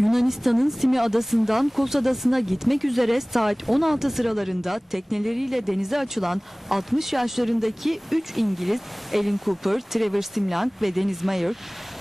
Yunanistan'ın Simi adasından Kos adasına gitmek üzere saat 16 sıralarında tekneleriyle denize açılan 60 yaşlarındaki 3 İngiliz Alan Cooper, Trevor Simlang ve Deniz Mayer,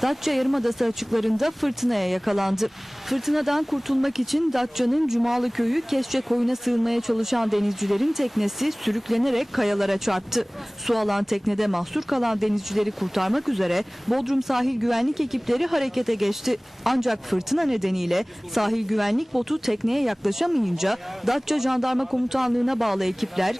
Datça Yarımadası açıklarında fırtınaya yakalandı. Fırtınadan kurtulmak için Datça'nın Cumalı köyü Kesçe koyuna sığınmaya çalışan denizcilerin teknesi sürüklenerek kayalara çarptı. Su alan teknede mahsur kalan denizcileri kurtarmak üzere Bodrum sahil güvenlik ekipleri harekete geçti. Ancak fırtına nedeniyle sahil güvenlik botu tekneye yaklaşamayınca Datça Jandarma Komutanlığı'na bağlı ekipler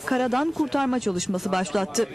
karadan kurtarma çalışması başlattı.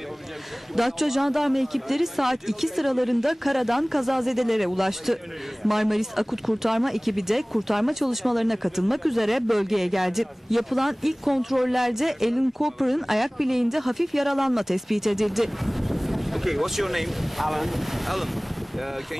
Datça jandarma ekipleri saat 2 sıralarında karadan kazazedelere ulaştı. Marmaris Akut Kurtarma ekibi de kurtarma çalışmalarına katılmak üzere bölgeye geldi. Yapılan ilk kontrollerde Alan Cooper'ın ayak bileğinde hafif yaralanma tespit edildi. Okay, what's your name? Alan. Alan.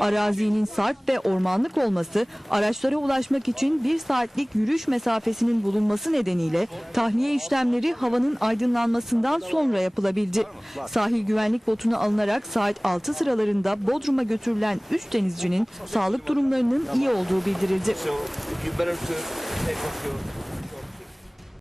Arazinin sarp ve ormanlık olması, araçlara ulaşmak için bir saatlik yürüyüş mesafesinin bulunması nedeniyle tahliye işlemleri havanın aydınlanmasından sonra yapılabildi. Sahil güvenlik botuna alınarak saat 6 sıralarında Bodrum'a götürülen 3 denizcinin sağlık durumlarının iyi olduğu bildirildi.